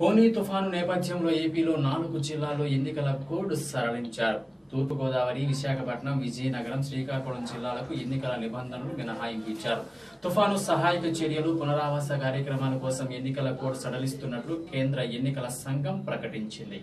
ఫోని తుఫాను నేపథ్యంలో ఏపీలో నాలుగు జిల్లాల్లో ఎన్నికల కోడ్ సరళించారు తూర్పుగోదావరి విశాఖపట్నం విజయనగరం శ్రీకాకుళం జిల్లాలకు ఎన్నికల నిబంధనలు మినహాయింపు ఇచ్చారు తుఫాను సహాయక చర్యలు పునరావాస కార్యక్రమాల కోసం ఎన్నికల కోడ్ సడలిస్తున్నట్లు కేంద్ర ఎన్నికల సంఘం ప్రకటించింది.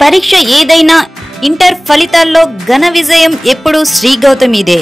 పరీక్ష ఏదైనా ఇంటర్ ఫలితాల్లో ఘన విజయం ఎప్పుడూ శ్రీ గౌతమిదే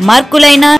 మార్కులైనా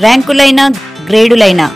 ర్యాంకులైనా గ్రేడులైనా.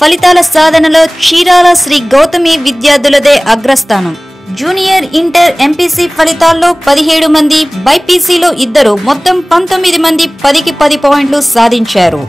ఫలితాల సాధనలో చీరాల శ్రీ గౌతమి విద్యార్థులదే అగ్రస్థానం. జూనియర్ ఇంటర్ ఎంపీసీ ఫలితాల్లో పదిహేడు మంది బైపీసీలో ఇద్దరు మొత్తం పంతొమ్మిది మంది పదికి పది పాయింట్లు సాధించారు.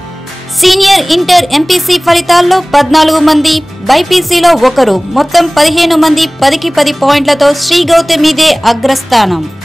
సీనియర్ ఇంటర్ ఎంపీసీ ఫలితాల్లో పద్నాలుగు మంది బైపీసీలో ఒకరు మొత్తం పదిహేను మంది పదికి పది పాయింట్లతో శ్రీ గౌతమిదే అగ్రస్థానం.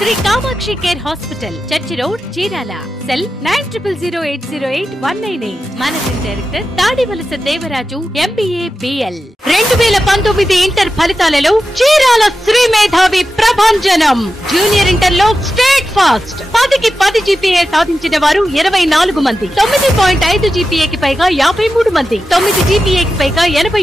Sri Kamakshi care hospital church road Chirala. Cell nine triple zero eight zero eight one nine eight. Managing director Tadivalasa Devaraju MBA BL రెండు వేల పంతొమ్మిది ఇంటర్ ఫలితాలలో చీరాల శ్రీ మేధావి ప్రభంజనం. జూనియర్ ఇంటర్లో స్టేట్ ఫాస్ట్. పదికి పది జీపీఏ సాధించిన వారు ఇరవై నాలుగు మంది. తొమ్మిది పాయింట్ ఐదు జీపీఏకి పైగా యాభై మూడు మంది. తొమ్మిది జీపీఏకి పైగా ఎనభై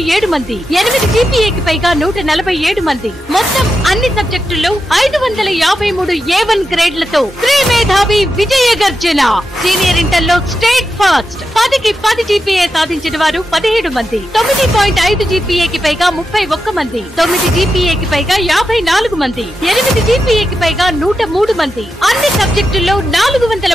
ఏడు మంది. ఎనిమిది జీపీఏకి పైగా నూట నలభై ఏడు మంది. మొత్తం అన్ని సబ్జెక్టుల్లో ఐదు వందల యాభై మూడు ఏ వన్ గ్రేడ్లతో శ్రీ మేధావి విజయ గర్జన సీనియర్ ఇంటర్లో స్టేట్ ఫాస్ట్. పదికి పది జీపీఏ సాధించిన వారు పదిహేడు మంది. తొమ్మిది పాయింట్ ఐదు జీపీఏకి పైగా ముప్పై ఒక్క మంది తొమ్మిది జీపీఏకి పైగా యాభై నాలుగు మంది ఎనిమిది జీపీఏకి పైగా నూట మూడు మంది. అన్ని సబ్జెక్టుల్లో నాలుగు వందల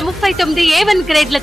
ముప్పై తొమ్మిది ఏ వన్ గ్రేడ్ల